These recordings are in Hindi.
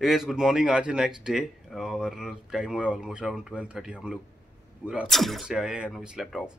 एस गुड मॉर्निंग आज है नेक्स्ट डे और टाइम हुआ ऑलमोस्ट अराउंड ट्वेल्व थर्टी हम लोग रात लेट से आए एंड वी स्लेप्ट ऑफ़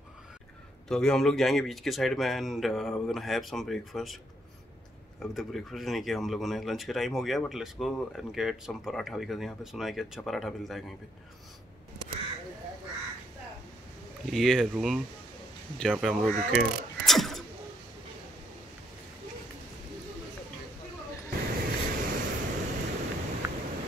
तो अभी हम लोग जाएँगे बीच के साइड में एंड हैव सम ब्रेकफास्ट अभी तक ब्रेकफास्ट नहीं किया हम लोगों ने. लंच का टाइम हो गया but let's go and get some paratha because यहाँ पे सुना है कि अच्छा पराठा मिलता है कहीं पे. ये है रूम जहाँ पे हम लोग रुके हैं.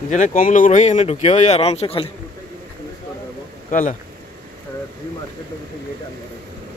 जिन्हें कम लोग रही है हो या आराम से खाली। कल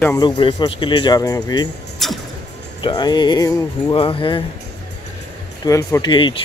हम लोग ब्रेकफास्ट के लिए जा रहे हैं अभी। टाइम हुआ है 12:48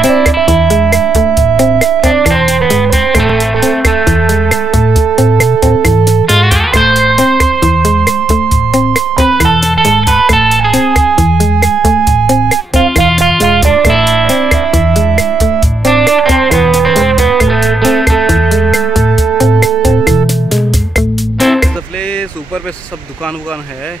ऊपर पे सब दुकान वुकान है।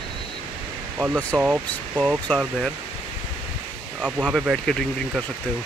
All the shops pops are there आप वहाँ पे बैठ के ड्रिंक ड्रिंक कर सकते हो।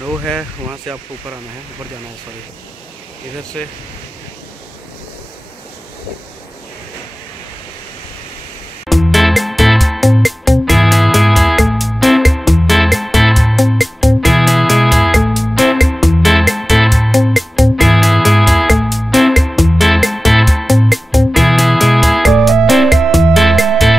वो है, वहाँ से आपको ऊपर आना है, ऊपर जाना है सॉरी इधर से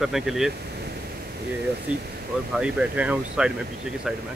करने के लिए। ये असी और भाई बैठे हैं उस साइड में, पीछे की साइड में।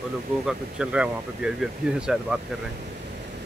तो लोगों का कुछ चल रहा है वहाँ पे बियर बियर भी शायद बात कर रहे हैं।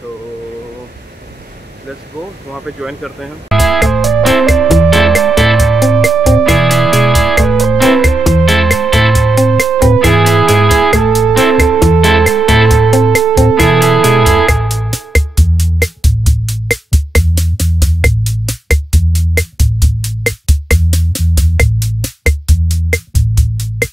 तो लेट्स गो वहाँ पे ज्वाइन करते हैं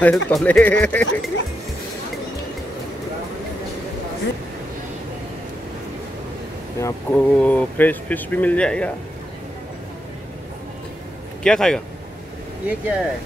तले। आपको फ्रेश फ़िश भी मिल जाएगा। क्या खाएगा? ये क्या है?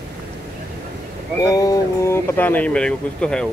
वो वो पता नहीं मेरे को कुछ तो है वो।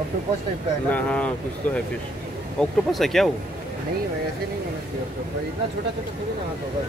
ऑक्टोपस टाइप का है ना? हाँ कुछ तो है फ़िश ऑक्टोपस है क्या वो? नहीं वैसे नहीं होना चाहिए ऑक्टोपस इतना छोटा छोटा थोड़ी ना होगा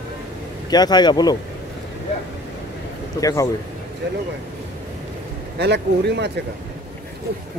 क्या खाएगा बोलो। क्या खाओगे? चलो भाई। पहला कोहरी माछ है का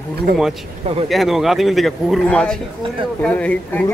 कुरू माछ क्या दो गाती मिलती क्या कुरू माछ नहीं, कुरू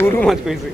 कुरू माछ कैसे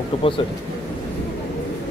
ऑक्टोपस है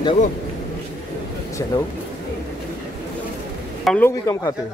देखो चलो हम लोग भी कम खाते हैं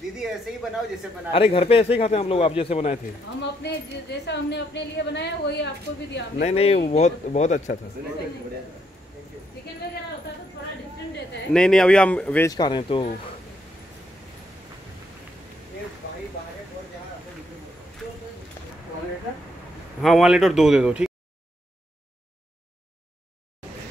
दीदी ऐसे ही बनाओ जैसे बना अरे घर पे ऐसे ही खाते हैं हम लोग आप जैसे बनाए थे हम अपने जैसा हमने अपने लिए बनाया वही आपको भी दिया नहीं नहीं बहुत बहुत अच्छा था। चिकन वगैरह होता है तो थोड़ा डिफरेंट रहता है नहीं नहीं, अभी हम वेज खा रहे हैं तो। हाँ वन लीटर दो दे दो, ठीक?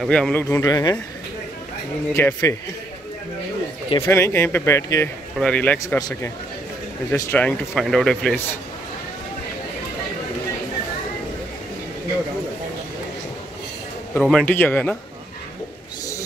अभी हम लोग ढूंढ रहे हैं कैफ़े। कैफ़े नहीं, कहीं पे बैठ के थोड़ा रिलैक्स कर सकें। Just trying to find out a place romantic जगह है ना?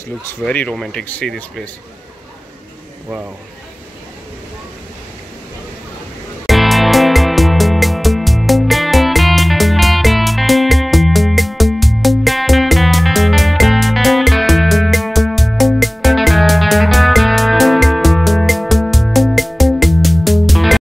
Looks very romantic. See this place. Wow.